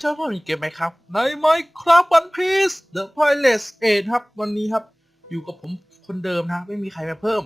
เจ้าพ่อมีเกมไหมครับ ในไมครับวันพีซ The Pilot Eight ครับ วันนี้ครับ อยู่กับผมคนเดิมนะไม่มีใครมาเพิ่ม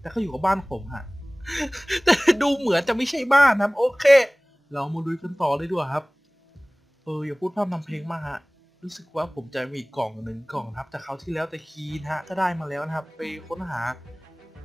แต่ก็อยู่กับบ้านผมฮะ แต่ดูเหมือนจะไม่ใช่บ้านนะครับ โอเค เรามาดูกันต่อเลยดีกว่าครับ เอออย่าพูดพร่ำทำเพลงมากฮะ รู้สึกว่าผมจะมีกล่องหนึ่งกล่องครับแต่คราวที่แล้วแต่คีนฮะก็ได้มาแล้วนะครับ ไปค้นหา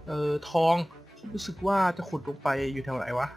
เออทอง รู้สึกว่าจะขุดลงไปอยู่แถวไหนวะ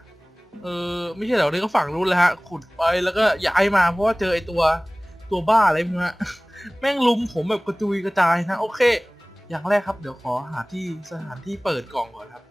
เออไม่ใช่แถวนี้ก็ฝั่งนู้นเลยฮะ ขุดไปแล้วก็ย้ายมาเพราะว่าเจอไอตัวตัวบ้าอะไรพวกนี้แม่งลุมผมแบบกระจุยกระจายนะโอเค อย่างแรกครับเดี๋ยวขอหาที่สถานที่เปิดกล่องก่อนครับ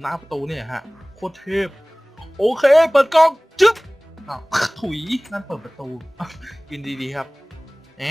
หน้าประตูเนี่ยฮะโคตรเทพโอเค เปิดกล่องจึ๊บอ้าวถุยนั่นเปิดประตูกินดีๆครับแหม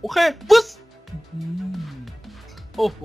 โอเคปึ๊สโอ้โห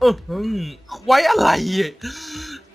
เออหืมไว้อะไรอะ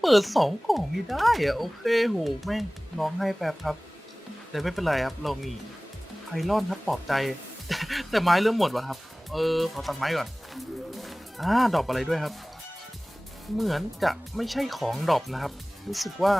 เปิดสองกล่องไม่ได้อะโอเคโหแม่งร้องให้แป๊บครับ แต่ไม่เป็นไรครับ เรามีไพลอนครับปลอบใจ แต่ไม้เริ่มหมดวะครับ เออขอตัดไม้ก่อนอ่าดอปอะไรด้วยครับ เหมือนจะไม่ใช่ของดอปนะครับ รู้สึกว่า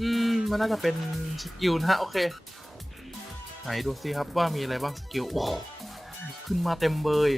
อืมมันน่าจะเป็นสกิลนะฮะโอเค ไหนดูซิครับว่ามีอะไรบ้างสกิลโอ้ขึ้นมาเต็มเบย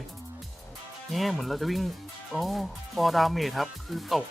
เนี่ยเหมือนเราจะวิ่ง โอ๋อฟอร์ดาเมจครับ คือตก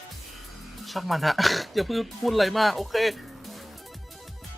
ช่างมันฮะ อย่าพิ่งพูดอะไรมาก โอเค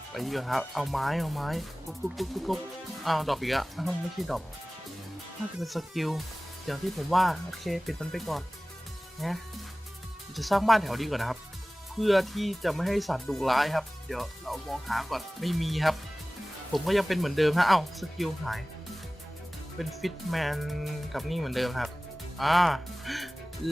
ไปดีกว่าครับ เอาไม้เอาไม้ทุบทุบทุบทุบทุบอ้าวดรอปอีกอะไม่ใช่ดรอปน่าจะเป็นสกิลอย่างที่ผมว่า โอเค ปิดมันไปก่อนนะจะสร้างบ้านแถวนี้ก่อนนะครับ เพื่อที่จะไม่ให้สัตว์ดุร้ายครับ เดี๋ยวเรามองหาก่อนไม่มีครับ ผมก็ยังเป็นเหมือนเดิมฮะ เอ้าสกิลหาย เป็นฟิตแมนกับนี่เหมือนเดิมครับ อ่า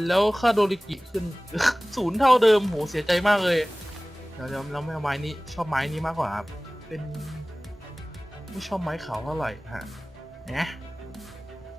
แล้วค่าโดริกิขึ้น ศูนย์เท่าเดิมโหเสียใจมากเลยเดี๋ยวเราเราไม่เอาไม้นี้ ชอบไม้นี้มากกว่าครับ เป็นไม่ชอบไม้ขาวเท่าไหร่ฮะแหม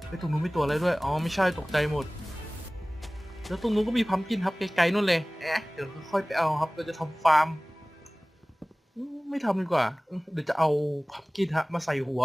ไปตรงนู้นไม่ตัวอะไรด้วย อ๋อไม่ใช่ตกใจหมด แล้วตรงนู้นก็มีพัมกินครับไกลๆนู่นเลยแหมเดี๋ยวค่อยๆไปเอาครับ เราจะทำฟาร์ม ไม่ทำดีกว่า เดี๋ยวจะเอาพัมกินฮะมาใส่หัว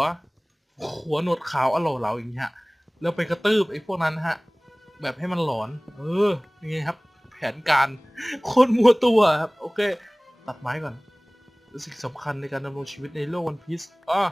หัวหนวดขาวอร่อยเหลาอย่างเงี้ย แล้วไปกระตืบไอ้พวกนั้นฮะ แบบให้มันหลอน เออยังไงครับ แผนการโคตรมัวตัวครับ โอเค ตัดไม้ก่อน สิ่งสำคัญในการดำรงชีวิตในโลกวันพีซอะ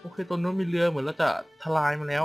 โอเคตรงนู้นมีเรือเหมือนเราจะทลายมาแล้ว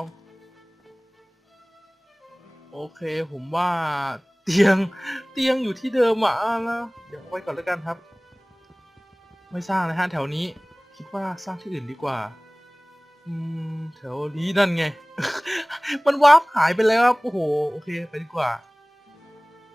โอเคผมว่าเตียงเตียงอยู่ที่เดิมอะแล้วเดี๋ยวไว้ก่อนแล้วกันครับ ไม่สร้างนะฮะแถวนี้ คิดว่าสร้างที่อื่นดีกว่า อืมแถวนี้นั่นไง มันวาร์ปหายไปแล้วครับ โอ้โห โอเค ไปดีกว่า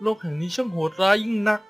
โลกแห่งนี้ช่างโหดร้ายยิ่งนัก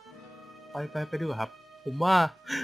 ไปไปไปดีกว่าครับ ผมว่า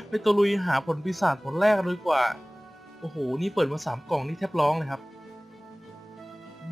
ไปตะลุยหาผลปีศาจผลแรกเลยดีกว่า โอ้โห นี่เปิดมาสามกล่องนี่แทบร้องเลยครับ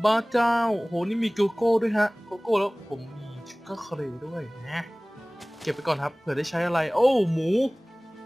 บ้าเจ้า โอ้โห นี่มีโกโก้ด้วยฮะ โกโก้แล้วผมมีชูการ์เครด้วยนะ เก็บไปก่อนครับ เผื่อได้ใช้อะไร โอ้ หมู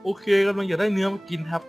โอเคกำลังอยากได้เนื้อมากินครับ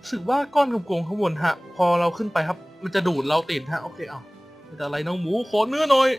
รู้สึกว่าก้อนกลมๆข้างบนฮะ พอเราขึ้นไปครับ มันจะดูดเราติดฮะ โอเคเอาเป็นอะไรน้องหมูขอเนื้อหน่อย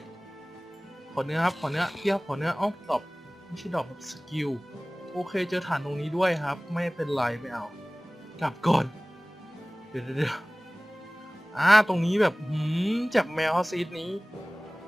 ขอเนื้อครับ ขอเนื้อเทียบขอเนื้อเอ้าดอกไม่ใช่ดอกแบบสกิล โอเคเจอฐานตรงนี้ด้วยครับ ไม่เป็นไรไม่เอา กลับก่อน เดี๋ยวเดี๋ยวอ่า ตรงนี้แบบหืมจับแมวซีดนี้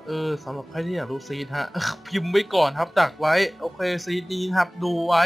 เออสำหรับใครที่อยากรู้ซีดฮะ พิมพ์ไว้ก่อนครับดักไว้ โอเคซีดนี้ครับ ดูไว้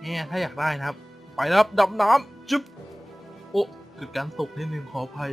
เนี่ยถ้าอยากได้นะครับ ไปครับดำน้ำ จุ๊บโอ้เกิดการตกนิดนึงขออภัย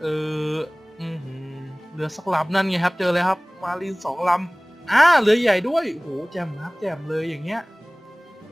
เอออือหือเรือสักลำนั่นไงครับ เจอเลยครับ มารีนสองลำอ่าเรือใหญ่ด้วยโอ้โหแจมครับแจมเลยอย่างเงี้ย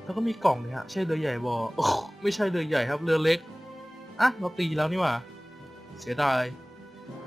แล้วก็มีกล่องเนี่ยฮะใช่เรือใหญ่บออไม่ใช่เรือใหญ่ครับ เรือเล็กอะเราตีแล้วนี่หว่าเสียดาย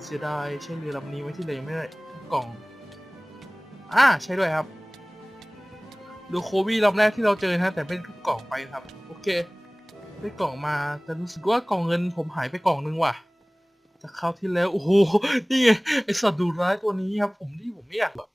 เสียดายใช่เรือลำนี้ไว้ที่เลยงไม่ได้กล่องอ่าใช่ด้วยครับเรือโคบีลำแรกที่เราเจอนะแต่ไม่ได้ทุกกล่องไปครับ โอเค ได้กล่องมาแต่รู้สึกว่ากล่องเงินผมหายไปกล่องนึงว่ะ จากคราวที่แล้วโอ้โหนี่ไงไอสัตว์ดูร้ายตัวนี้ครับ ผมที่ผมไม่อยากแบบ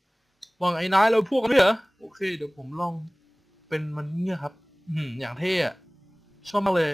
วางไอ้นายเราพวกกันด้เหรอโอเค เดี๋ยวผมลองเป็นมันเนี่ยครับ อืมอย่างเท่อะชอบมากเลย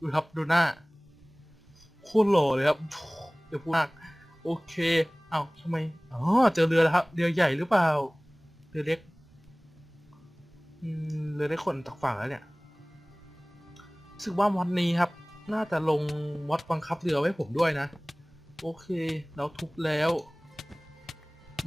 ดูครับดูหน้าโคตรหล่อเลยครับเดี๋ยวพูดมากโอเค เอ้าทำไมอ๋อเจอเรือแล้วครับ เรือใหญ่หรือเปล่า เรือเล็ก อืม เรือเล็กคนจากฝั่งแล้วเนี่ย รู้สึกว่าวัดนี้ครับ น่าจะลงวัดบังคับเรือไว้ผมด้วยนะ โอเค เราทุบแล้ว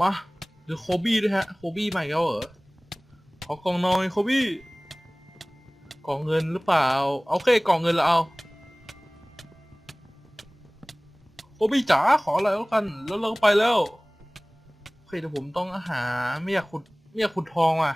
มาเดี๋ยวโคบี้ด้วยฮะ โคบี้ใหม่แล้วเหรอ ขอกล่องน่อยโคบี้ กล่องเงินหรือเปล่าเอาโอเค กล่องเงินเราเอาโอบี้จ๋าขออะไรแล้วกัน แล้วเราก็ไปแล้ว โอเคเดี๋ยวผมต้องหาไม่อยากขุดไม่อยากขุดทองอะ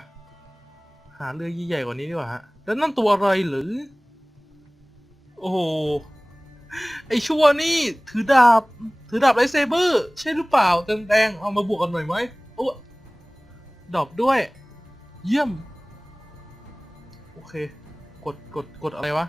หาเรือใหญ่ๆกว่านี้ดีกว่าฮะ แล้วนั่นตัวอะไรหรือ โอ้โห ไอชั่วนี่ถือดาบ ถือดาบไรเซเบอร์ ใช่หรือเปล่าแดงๆเอามาบวกกันหน่อยไหมโอ้ดอบด้วย เยี่ยม โอเค กดกดกดอะไรวะ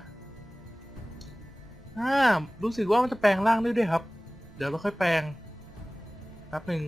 อ่ารู้สึกว่ามันจะแปลงร่างได้ด้วยครับ เดี๋ยวเราค่อยแปลงแป๊บหนึ่ง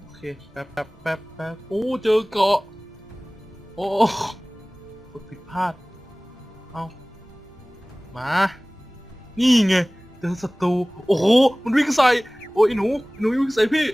โอเคแป๊บแป๊บแป๊บแป๊บโอ้เจอเกาะโอ้กดผิดพลาด มา นี่ไงเจอศัตรู โอ้โห มันวิ่งใส่ โอ้ยหนูหนูวิ่งใส่พี่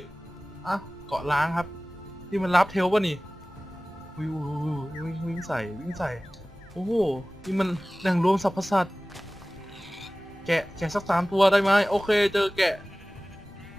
อะเกาะล้างครับ นี่มันรับเทลป่ะนี่วิ่งวิ่งวิ่งวิ่งใส่วิ่งใส่ โอ้โห นี่มันแหล่งรวมสรรพสัตว์ แกะแกะสักสามตัวได้ไหมโอเค เจอแกะ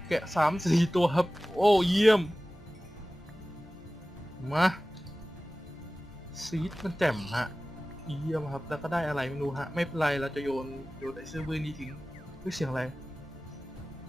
แกะสามสี่ตัวครับ โอ้เยี่ยม มาซีดมันแจ่มฮะ เยี่ยมครับ แล้วก็ได้อะไรไม่รู้ฮะ ไม่เป็นไร เราจะโยนโยนไอ้เสื้อบื้อนี้ทิ้งเฮ้ยเสียงอะไร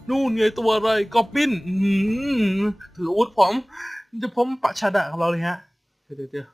นู่นไงตัวอะไรกอบบินอื้อหือถืออาวุธผมมันจะพ้มปะชาดะของเราเลยฮะ เดี๋ยวเดี๋ยว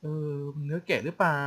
เออเนื้อแกะหรือเปล่า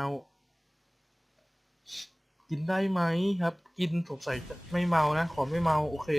กินได้ไหมครับ กินสงสัยจะไม่เมานะ ขอไม่เมาโอเค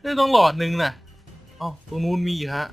ได้ต้องหลอดหนึ่งน่ะอ๋อตรงนู้นมีฮะ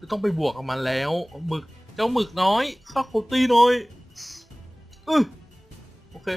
จะต้องไปบวกกับมันแล้วหมึก เจ้าหมึกน้อยข้าโคตี้น้อยอือโอเค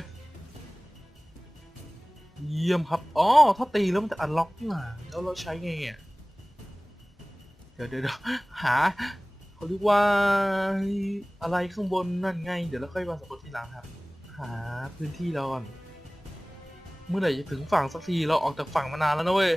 เยี่ยมครับอ๋อถ้าตีแล้วมันจะอันล็อกนี่หว่าแล้วเราใช้ไงอะเดี๋ยวเดี๋ยวเดี๋ยวหาเขาเรียกว่าอะไรข้างบนนั่นไง เดี๋ยวเราค่อยมาสำรวจทีหลังครับ หาพื้นที่เราก่อนเมื่อไหร่จะถึงฝั่งสักทีเราออกจากฝั่งมานานแล้วนะเว้ย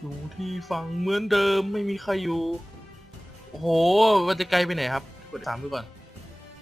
อยู่ที่ฝั่งเหมือนเดิมไม่มีใครอยู่ โอ้โห มันจะไกลไปไหนครับ กดสามดูก่อน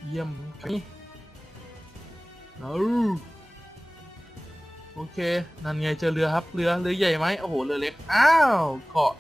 เยี่ยมนี่เอาโอเค นั่นไงเจอเรือครับ เรือ เรือใหญ่ไหมโอ้โห เรือเล็ก อ้าว เกาะ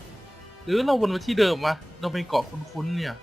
หรือเราวนมาที่เดิมวะเราเป็นเกาะคุ้นๆเนี่ย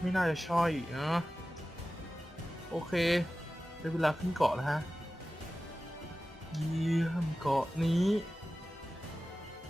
ไม่น่าจะใช่นะโอเค ได้เวลาขึ้นเกาะแล้วฮะ เยี่ยมเกาะนี้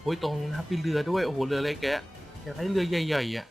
โอ้ยตรงนะครับมีเรือด้วย โอ้โห เรือเล็กแกะอยากให้เรือใหญ่ๆอะ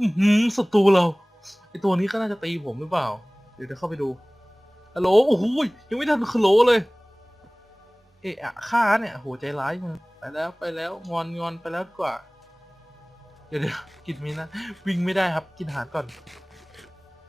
อือหือศัตรูเราไอตัวนี้ก็น่าจะตีผมหรือเปล่า เดี๋ยวเดี๋ยวเข้าไปดูฮัลโหลโอ้โหยังไม่ทันฮัลโหลเลย เอะอะฆ่าเนี่ยโหใจร้ายมึงไปแล้วไปแล้วงอนงอนไปแล้วกว่า เดี๋ยวเดี๋ยวกินมีนะวิ่งไม่ได้ครับ กินอาหารก่อน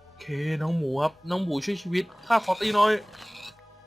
โอเคน้องหมูครับน้องหมูช่วยชีวิตข้าขอตีน่อย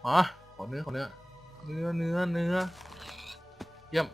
มาขอเนื้อขอเนื้อเนื้อเนื้อเนื้อเยี่ยม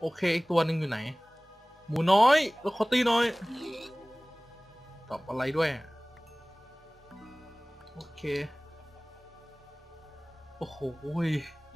โอเคอีกตัวหนึ่งอยู่ไหน หมูน้อยแล้วขอตีหน่อย ตอบอะไรด้วย โอเค โอ้โห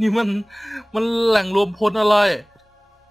นี่มัน มันแหล่งรวมพลอะไร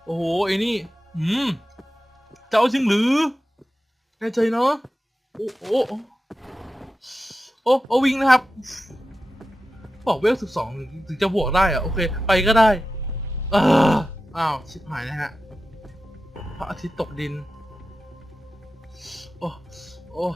โอ้โห ไอ้นี่ อืมจะเอาจริงหรือ แน่ใจเนาะ โอ้โอ้โอ้โอ้โอ้วิ่งนะครับ บอกเวลสิบสองถึงจะบวกได้อะโอเค ไปก็ได้ เอออ้าว ชิบหายนะฮะ พระอาทิตย์ตกดิน โอ้โอ้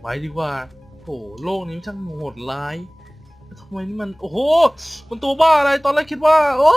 ไปดีกว่าโหโลกนี้มันช่างโหดร้ายทำไมนี่มัน โอ้โห มันตัวบ้าอะไร ตอนแรกคิดว่า โอ้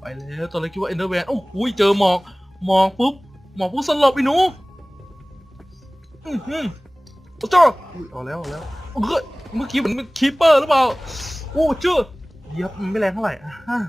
ไปแล้ว ตอนแรกคิดว่าเอ็นเดอร์แวนโอ้โหเจอหมอก หมอกปุ๊บ หมอกปุ๊บสลบอีหนู อือหือโอ้เจ้าอุ้ยเอาแล้วเอาแล้วเมื่อกี้เหมือนมันคีปเปอร์หรือเปล่า โอ้เจ้าเยียบไม่แรงเท่าไหร่อะ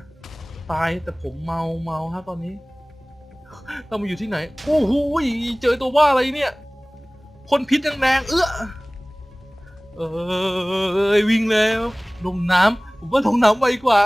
ตายแต่ผมเมาเมาฮะตอนนี้ เรามาอยู่ที่ไหน โอ้โหเจอตัวว่าอะไรเนี่ยพ่นพิษแรงๆเอื้อเอ้ยวิ่งแล้วลงน้ำผมว่าลงน้ำไวกว่า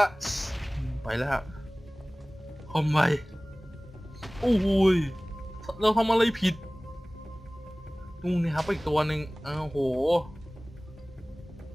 ไปแล้วฮะทำไมโอ้ยเราทำอะไรผิดนู่นนี่ครับอีกตัวหนึ่งอ้าวโห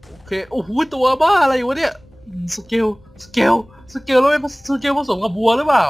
โอเค โอ้โห ตัวบ้าอะไรวะเนี่ย อืมสเกล สเกล สเกลแล้วไม่สเกลผสมกับบัวหรือเปล่า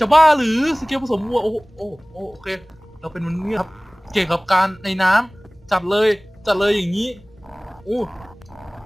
จะบ้าหรือสเกลผสมบัว โอ้โหโอ้โหโอเค เราเป็นมันเนี่ยครับ เก่งกับการในน้ำจัดเลย จัดเลยอย่างนี้โอ้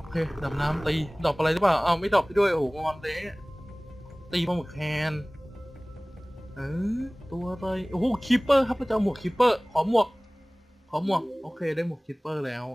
โอเคดับน้ำตีดอปอะไรหรือเปล่าอ้าวไม่ดรอปไปด้วย โอ้โหงอนเละตีปลาหมึกแทนเออตัวอะไร โอ้โหคีเปอร์ครับเราจะเอาหมวกคีเปอร์ ขอหมวก ขอหมวก โอเค ได้หมวกคีเปอร์แล้ว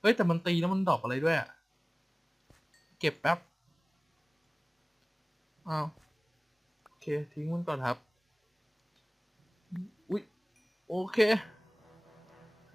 เฮ้ย แต่มันตีแล้วมันดอกอะไรด้วยอะ เก็บแป๊บอ้าวโอเค ทิ้งมันก่อนครับ อุ๊ยโอเค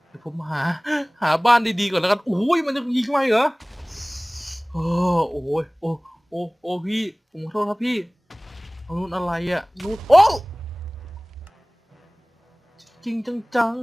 เดี๋ยวผมหา หาบ้านดีๆก่อนแล้วกันโอ้ยมันจะยิงไว้เหรอโอ้โอ้ยโอ้โอ้โอ้พี่ผมขอโทษครับพี่เอานู่นอะไรอะนู่นโอ้จริงจัง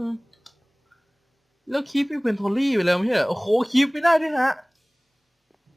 ๆแล้วคีปไม่เป็นโทลี่ไปแล้วไม่ใช่เหรอโอ้โหคีปไม่ได้ด้วยฮะ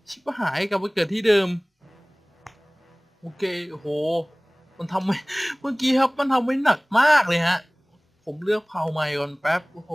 ชิบหายกลับมาเกิดที่เดิม โอเคโอ้โหมันทำไมเมื่อกี้ครับมันทำไว้หนักมากเลยฮะ ผมเลือกเผาใหม่ก่อนแป๊บโอ้โห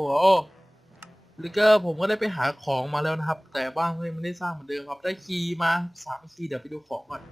ล้วก็ผมก็ได้ไปหาของมาแล้วนะครับ แต่บ้านก็ยังไม่ได้สร้างเหมือนเดิมครับ ได้คีย์มาสามคีย์เดี๋ยวไปดูของก่อน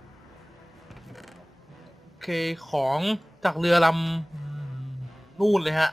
โอเคของจากเรือลำนู่นเลยฮะ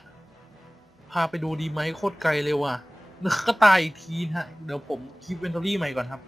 พาไปดูดีไหมโคตรไกลเลยว่ะนึกก็ตายอีกทีนะฮะ เดี๋ยวผมคลิปเวนทอรี่ใหม่ก่อนครับ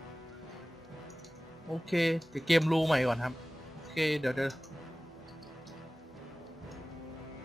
โอเคเดี๋ยวเกมรูใหม่ก่อนครับ โอเค เดี๋ยวเดี๋ยว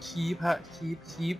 คีปฮะคีปคีป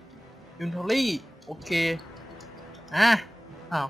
อินทอรี่โอเค อะ อ้าว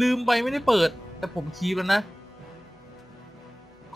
ลืมไปไม่ได้เปิด แต่ผมคีปแล้วนะ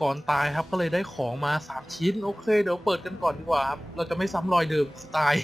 ก่อนตายครับก็เลยได้ของมาสามชิ้น โอเค เดี๋ยวเปิดกันก่อนดีกว่าครับ เราจะไม่ซ้ำรอยเดิมตาย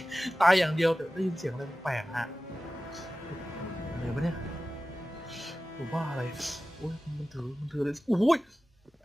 ตายอย่างเดียวแต่ได้ยินเสียงอะไรแปลกฮะอะไรวะเนี่ยหรือว่าอะไร อ้ยมันถือมันถืออะไรโอ้ย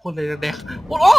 คนเลยแดงๆโอ้โอ้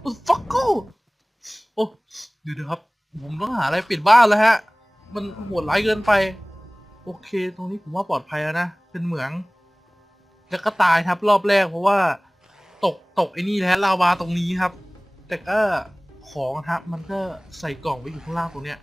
โอ้ฟักกูโอ้เดี๋ยวเดี๋ยวครับ ผมต้องหาอะไรปิดบ้านแล้วฮะ มันโหดร้ายเกินไป โอเค ตรงนี้ผมว่าปลอดภัยแล้วนะ เป็นเหมือง แล้วก็ตายครับรอบแรกเพราะว่า ตกตกไอ้นี่แหละลาวาตรงนี้ครับ แต่ก็ของครับ มันก็ใส่กล่องไว้อยู่ข้างล่างตรงเนี้ย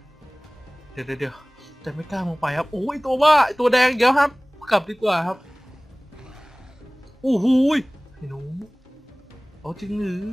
เดี๋ยวเดี๋ยวเดี๋ยวแต่ไม่กล้าลงไปครับ โอ้ยตัวว่าตัวแดงเดี๋ยวครับ กลับดีกว่าครับ โอ้โหยไอ้หนูเอาจริงหรือ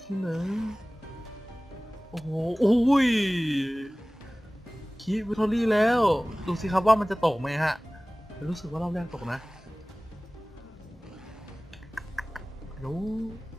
จริงเหรอโอ้โหโอ้ยคีวิทอรี่แล้ว ดูสิครับว่ามันจะตกไหมฮะ รู้สึกว่ารอบแรกตกนะรู้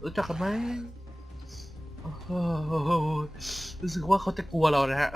รู้จักกันไหมโอ้โหรู้สึกว่าเขาจะกลัวเรานะฮะ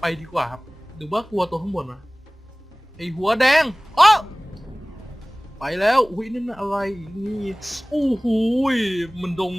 ไปดีกว่าครับ หรือว่ากลัวตัวข้างบนวะไอหัวแดงอ๋อ ไปแล้วอุ้ยนั่นอะไรนี่โอ้โหยมันดง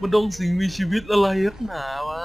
มันดงสิ่งมีชีวิตอะไรนักหนาวะ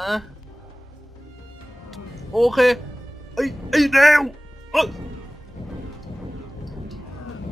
โอเคไอ้ไอ้แดงเอ้ย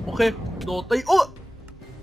โอเคโดดตีโอ้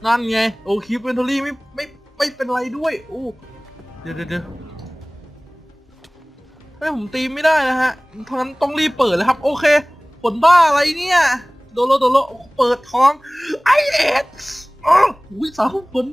นั่นไงโอ้คีปเวนทอรี่ไม่ไม่ไม่เป็นไรด้วยโอ้เดี๋ยวเดี๋ยวเฮ้ยผมตีไม่ได้นะฮะทางนั้นต้องรีบเปิดเลยครับ โอเคผลบ้าอะไรเนี่ย โดโลโดโลเปิดท้อง ไอเอ็ดอ๋อวิสาวผล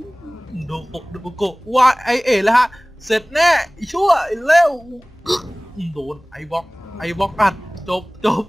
โดโกโดโกว่าไอเอ็ดแล้วฮะ เสร็จแน่ชั่วไอ้วโดนไอบล็อกไอบล็อกอัดจบจบ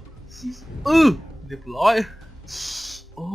อือเรียบร้อย โอ้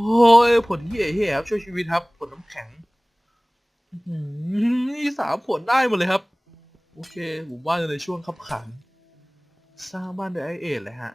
ยผลที่เอ๋เครับช่วยชีวิตครับ ผลน้ำแข็งนี่สามผลได้หมดเลยครับ โอเคผมว่าในช่วงขับขัน สร้างบ้านโดยไอเอทเลยฮะ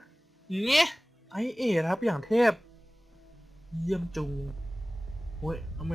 เนี่ย ไอเอทครับอย่างเทพ เยี่ยมจุงโอ้ยทำไม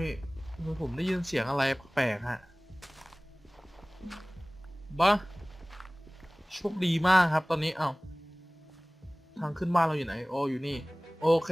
ทำไมผมได้ยินเสียงอะไรแปลกฮะบ้าโชคดีมากครับ ตอนนี้ เอ้าทางขึ้นบ้านเราอยู่ไหน โออยู่นี่ โอเค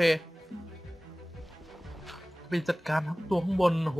ไปจัดการครับตัวข้างบนโห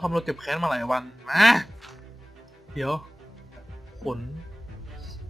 ทำเราเจ็บแค้นมาหลายวันมาเดี๋ยว ผล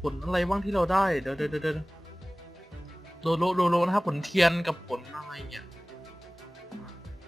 ผลอะไรบ้างที่เราได้ เดี๋ยวเดี๋ยวเดี๋ยว โดโลโดโลนะครับ ผลเทียนกับผลอะไรเนี่ย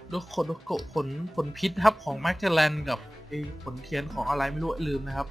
โดโคโดโกผลผลพิษครับของแมกเจแลนกับไอผลเทียนของอะไรไม่รู้ลืมนะครับ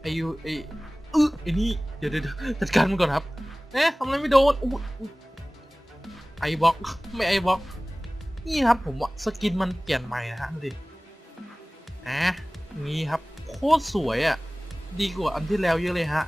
ไอยูไอเออไอนี่เดี๋ยวเดี๋ยวจัดการมันก่อนครับเอ๊ะทำอะไรไม่โดนอุ๊ยอุ๊ยไอบล็อกไม่ไอบล็อกนี่ครับผมว่าสกินมันเปลี่ยนใหม่นะฮะดูดิอะนี่ครับโคตรสวยอะ่ะดีกว่าอันที่แล้วเยอะเลยฮะ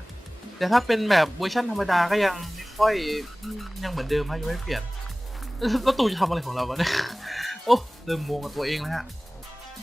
แต่ถ้าเป็นแบบเวอร์ชันธรรมดาก็ยัง ค่อยยังเหมือนเดิมฮะยังไม่เปลี่ยนแล้วตูจะทำอะไรของเราวะเนี่ยโอ้เริ่มงงกับตัวเองแล้วฮะ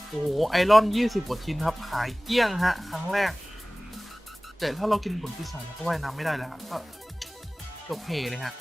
โอ้โหไอรอนยี่สิบกว่าชิ้นครับหายเกลี้ยงฮะ ครั้งแรก แต่ถ้าเรากินผลปีศาจเราก็ว่ายน้ำไม่ได้แล้วฮะก็จบเฮเลยฮะ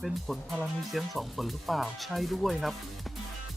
เป็นผลพารามีเซียมสองผลหรือเปล่าใช่ด้วยครับ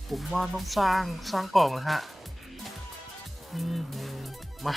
ผมว่าต้องสร้างสร้างกล่องนะฮะอืมมา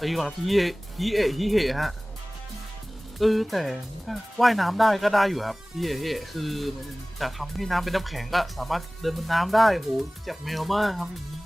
ตีก่อนนะพี่เอะฮิเอฮะ เออแต่ว่ายน้ำได้ก็ได้อยู่ครับพี่เอะฮิเอะคือมันจะทำให้น้ำเป็นน้ำแข็งก็สามารถเดินบนน้ำได้โหเจ็บแมวมากครับอย่างนี้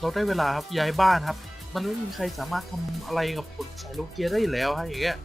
เราได้เวลาครับย้ายบ้านครับ มันไม่มีใครสามารถทำอะไรกับผลสายโลเกียได้แล้วฮะอย่างเงี้ย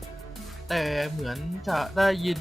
แต่เหมือนจะได้ยิน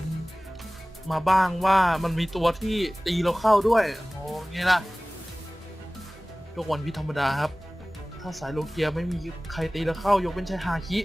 มาบ้างว่ามันมีตัวที่ตีเราเข้าด้วยโอ้เงี้ยล่ะทุกวันพิธรรมดาครับ ถ้าสายโลเกียไม่มีใครตีเราเข้ายกเป็นใช้ฮาคิ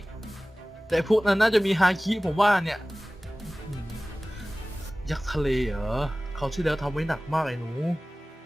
แต่พวกนั้นน่าจะมีฮาคิผมว่าเนี่ยอยักษ์ทะเลเหรอเขาที่แล้วทำไว้หนักมากไอ้หนู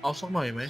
เอาสักหน่อยไหม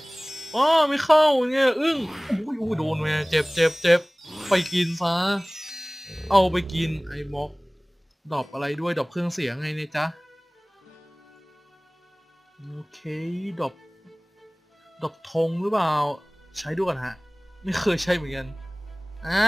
อ๋อไม่เข้าเนี่ยอึ้งอุ้ยอุ้ยโดนแม่เจ็บเจ็บเจ็บไปกินซะเอาไปกินไอ้ม็อกดอปอะไรด้วยดอปเครื่องเสียงไงเนี่ยจ๊ะโอเคดอปดอปธงหรือเปล่า ใช้ด้วยกันฮะ ไม่เคยใช้เหมือนกันอะ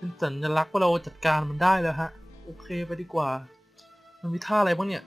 เป็นสัญลักษณ์ว่าเราจัดการมันได้แล้วฮะ โอเคไปดีกว่า มันมีท่าอะไรบ้างเนี่ย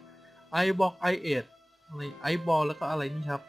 ไอบล็อกไอเอ็ดอะไรไอบอลแล้วก็อะไรนี่ครับ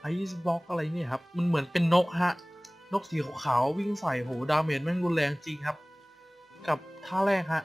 ไอบล็อกอะไรนี่ครับ มันเหมือนเป็นนกฮะ นกสีขาววิ่งใส่โหดาเมจแม่งรุนแรงจริงครับ กับท่าแรกฮะ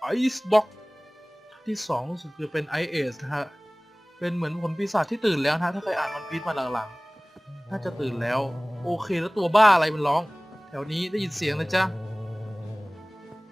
ไอซ์บล็อกที่สองรู้สึกจะเป็นไอเอสนะฮะ เป็นเหมือนผลปีศาจที่ตื่นแล้วนะฮะถ้าเคยอ่านมันพีชมาหลังๆ น่าจะตื่นแล้ว โอเคแล้วตัวบ้าอะไรมันร้อง แถวนี้ได้ยินเสียงนะจ๊ะ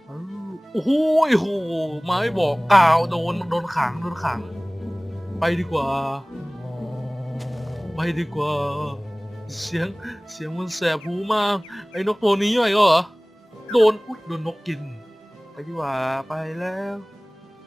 อ้าวโอ้โหโหมาไม่บอกกล่าวโดนโดนขังโดนขัง ไปดีกว่า ไปดีกว่า เสียงเสียงมันแสบหูมากไอ้นกตัวนี้ไงก็เหรอโดนอุ๊ยโดนนกกิน ไปดีกว่าไปแล้ว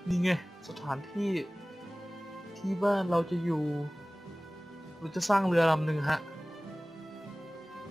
นี่ไงสถานที่ที่บ้านเราจะอยู่ เราจะสร้างเรือลำหนึ่งฮะ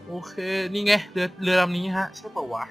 โอเค นี่ไง เรือเรือลำนี้ฮะ ใช่ป่าวะ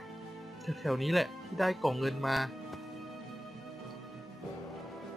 แถวๆนี้แหละ ที่ได้กล่องเงินมา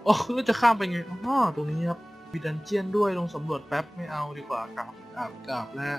โอ้แล้วจะข้ามไปไงอ๋อตรงนี้ครับมีดันเจียนด้วยลงสำรวจแป๊บไม่เอาดีกว่ากลับกลับกลับแล้ว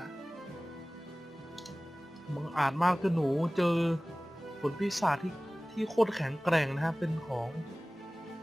มึงอ่านมากคือหนูเจอผลพิศาจที่ที่โคตรแข็งแกร่งนะฮะ เป็นของ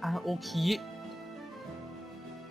อาโอคิ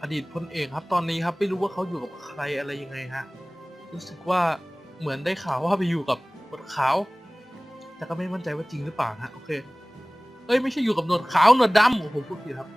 อดีตพลเอกครับตอนนี้ครับ ไม่รู้ว่าเขาอยู่กับใครอะไรยังไงฮะ รู้สึกว่า เหมือนได้ข่าวว่าไปอยู่กับบนขาว แต่ก็ไม่มั่นใจว่าจริงหรือเปล่าฮะโอเค เอ้ยไม่ใช่อยู่กับหนวดขาวหนวดดำโอ้โหพูดผิดครับ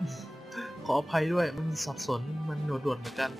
ขออภัยด้วยมันสับสนมันหนวดด่วนเหมือนกัน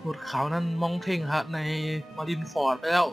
หนวดขาวนั่นมองเท่งฮะ ในมารินฟอร์ดไปแล้ว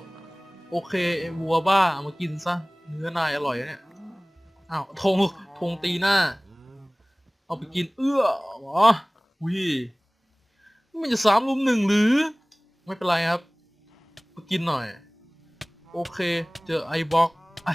โอเคไอ้วัวบ้าเอามากินซะเนื้อนายอร่อยนะเนี่ยอ้าวธงธงตีหน้า เอาไปกินเอื้อหรอวิมันจะสามลุมหนึ่งหรือ ไม่เป็นไรครับ กินหน่อย โอเค เจอไอบล็อกไอ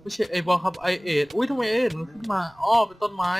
ไม่ใช่ไอบล็อกครับไอเอ็ดอุ้ยทำไมไอเอ็ดมันขึ้นมาอ๋อเป็นต้นไม้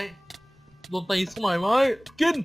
โดนตีสักหน่อยไหมกิน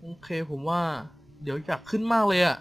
โอเคผมว่า เดี๋ยวอยากขึ้นมากเลยอะ่ะ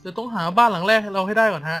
เดี๋ยวต้องหาบ้านหลังแรกให้เราให้ได้ก่อนฮะ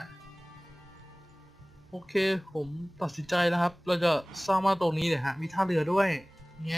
โอเค ผมตัดสินใจแล้วครับ เราจะสร้างบ้าตรงนี้เนี่ยฮะ มีท่าเรือด้วยไง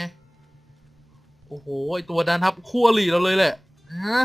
โอ้โห ไอตัวดันครับคู่อริเราเลยแหละฮะ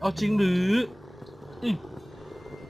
เอาจริงหรืออ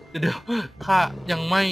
เดี๋ยวเดี๋ยวถ้ายังไม่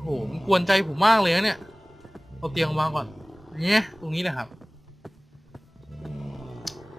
โหมันกวนใจผมมากเลยนะเนี่ย เอาเตียงวางก่อน เนี่ยตรงนี้นะครับ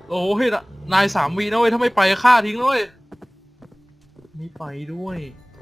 โอ้ยนายสามวีนะเว้ย ถ้าไม่ไปฆ่าทิ้งนะเว้ยไม่ไปด้วย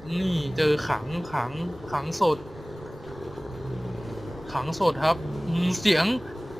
นี่เจอขังขังขังสด ขังสดครับ เสียง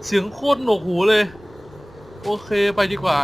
เสียงโคตรหนวกหูเลย โอเคไปดีกว่า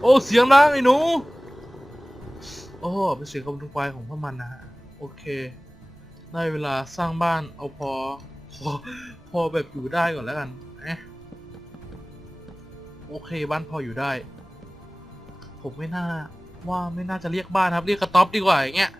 โอ้เสียงดังไอ้หนู โอ้เป็นเสียงกำลังควายของพวกมันนะฮะโอเค ได้เวลาสร้างบ้านเอาพอ พอพอแบบอยู่ได้ก่อนแล้วกันเอะโอเคบ้านพออยู่ได้ ผมไม่น่าว่าไม่น่าจะเรียกบ้านครับ เรียกกระต๊อบดีกว่าอย่างเงี้ย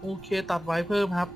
โอเคตัดไว้เพิ่มครับ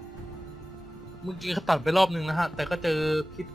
เมื่อกี้เขาตัดไปรอบหนึ่งนะฮะ แต่ก็เจอพิษ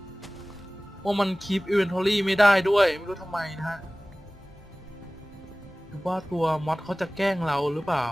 ว่ามันคีปอินเวนทอรี่ไม่ได้ด้วย ไม่รู้ทำไมนะฮะ ว่าตัวมอดเขาจะแกล้งเราหรือเปล่า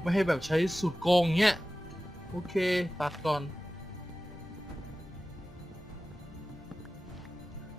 ไม่ให้แบบใช้สูตรโกงเงี้ย โอเคตัดก่อน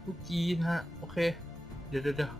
ลูกจีนฮะ โอเค เดี๋ยวเดี๋ยวเดะ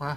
มา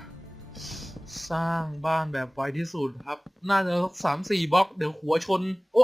สร้างบ้านแบบไวที่สุดครับ น่าจะสามสี่บล็อก เดี๋ยวหัวชน โอ้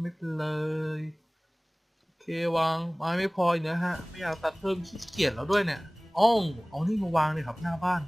ไม่เป็นเลยเควางไม้ไม่พออีกนะฮะ ไม่อยากตัดเพิ่มขี้เกียจแล้วด้วยเนี่ยอ้องเอานี่มาวางเลยครับหน้าบ้าน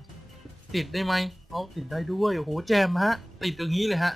ติดได้ไหมเอาติดได้ด้วยโอ้โหแจมฮะ ติดอย่างนี้เลยฮะ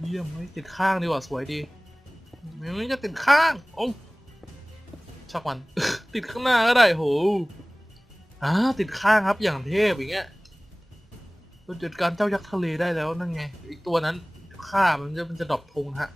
เยี่ยมไม่ติดข้างดีกว่าสวยดีไม่จะติดข้างโอ้ชักมัน ติดข้างหน้าก็ได้โหอ่าติดข้างครับอย่างเทพอย่างเงี้ยเราจัดการเจ้ายักษ์ทะเลได้แล้วนั่นไงอีกตัวนั้นฆ่ามันจะมันจะดรอปธงฮะ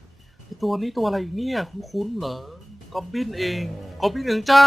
ไอตัวนี้ตัวอะไรอีกเนี่ยคุ้นๆเหรอกอบบินเองกอบบินเองจ้า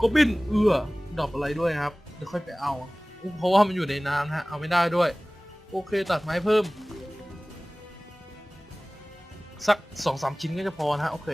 กอบบินเอือดรอปอะไรด้วยครับเดี๋ยวค่อยไปเอาอเพราะว่ามันอยู่ในน้ำฮะเอาไม่ได้ด้วย โอเคตัดไม้เพิ่ม สักสองสามชิ้นก็จะพอนะฮะโอเค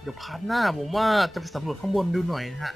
เดี๋ยวพาร์ทหน้าผมว่าจะไปสำรวจข้างบนดูหน่อยนะฮะ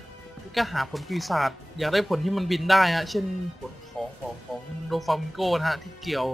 ก็หาผลปีศาจอยากได้ผลที่มันบินได้ฮะเช่นผลของของของโดฟามิงโกนะฮะที่เกี่ยว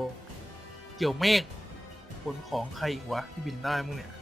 เกี่ยวเมฆผลของใครอีกวะที่บินได้มั้งเนี่ย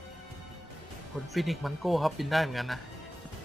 ผลฟินิกมันโก้ครับบินได้เหมือนกันนะ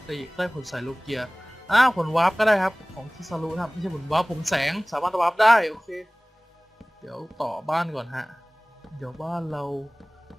แต่อีกได้ผลสายโลเกียอ้าวผลวาร์ปก็ได้ครับ ของคิซารุนะครับไม่ใช่ผลวาร์ปผมแสงสามารถวาร์ปได้โอเค เดี๋ยวต่อบ้านก่อนฮะ เดี๋ยวบ้านเรา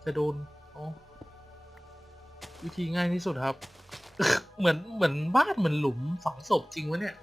จะโดนอ๋อวิธีง่ายที่สุดครับ เหมือนเหมือนบ้านเหมือนหลุมฝังศพจริงวะเนี่ย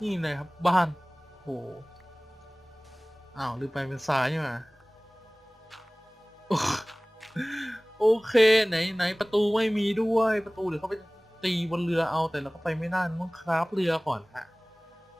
นี่เลยครับบ้านโห อ้าวลืมไปเป็นซ้ายใช่ไหมโอเค ไหนไหนประตูไม่มีด้วยประตูเดี๋ยวเขาไปตีบนเรือเอาแต่เราก็ไปไม่ได้ต้องคราฟเรือก่อนฮะ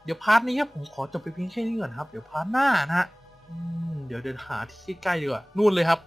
เดี๋ยวพาร์ทนี้ครับผมขอจบไปเพียงแค่นี้ก่อนครับ เดี๋ยวพาร์ทหน้านะฮะเดี๋ยวเดินหาที่ใกล้ๆดีกว่านู่นเลยครับ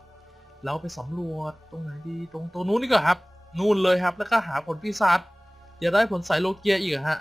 เราไปสำรวจตรงไหนดีตรงตรงนู้นดีกว่าครับ นู่นเลยครับ แล้วก็หาผลปีศาจอย่าได้ผลสายโลเกียอีกฮะ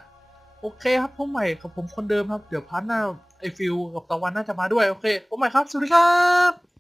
โอเคครับผมใหม่กับผมคนเดิมครับ เดี๋ยวพาร์ทหน้า ไอฟิลกับตะวันน่าจะมาด้วย โอเค โอ้ไม่ครับ สวัสดีครับ